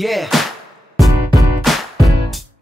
Yeah.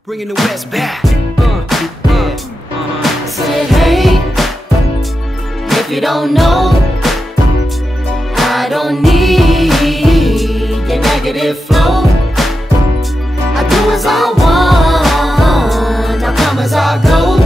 Bringing the West back. Uh, yeah. Uh-huh. Say hey, if you don't know, I don't need your negative flow. I do as I want, I come as I go.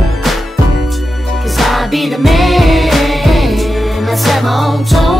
Cause I be the man, I set my own tone.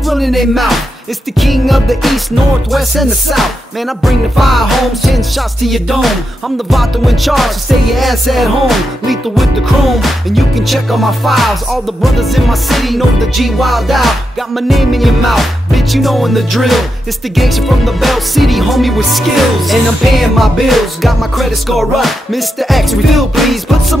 Running their mouth? It's the king of the east, northwest, and the south. Man, I bring the fire home, ten shots to your dome. I'm the Vato in charge, so stay your ass at home. Lethal with the chrome, and you can check on my files. All the brothers in my city know the G Wild out. Got my name in your mouth, bitch, you knowin' the drill. It's the gangster from the Belt City, homie with skills. And I'm paying my bills, got my credit score up. Mr. X, refill please, put some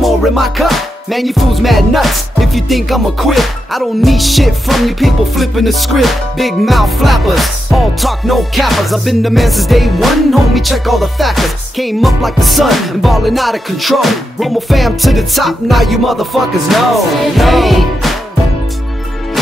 more in my cup. Man, you fools mad nuts if you think I'ma quit. I don't need shit from you people flipping the script. Big mouth flappers, all talk, no cappers. I've been the man since day one, homie, check all the factors. Came up like the sun and ballin' out of control. Romo fam to the top, now you motherfuckers know. Say hey,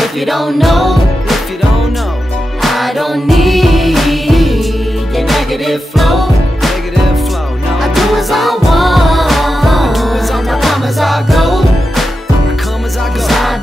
if you don't know, If you don't know, I don't need your negative flow.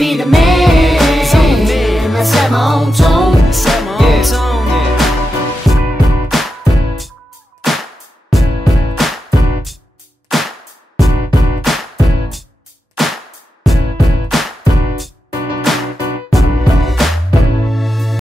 Be the man, man. I set my own tone.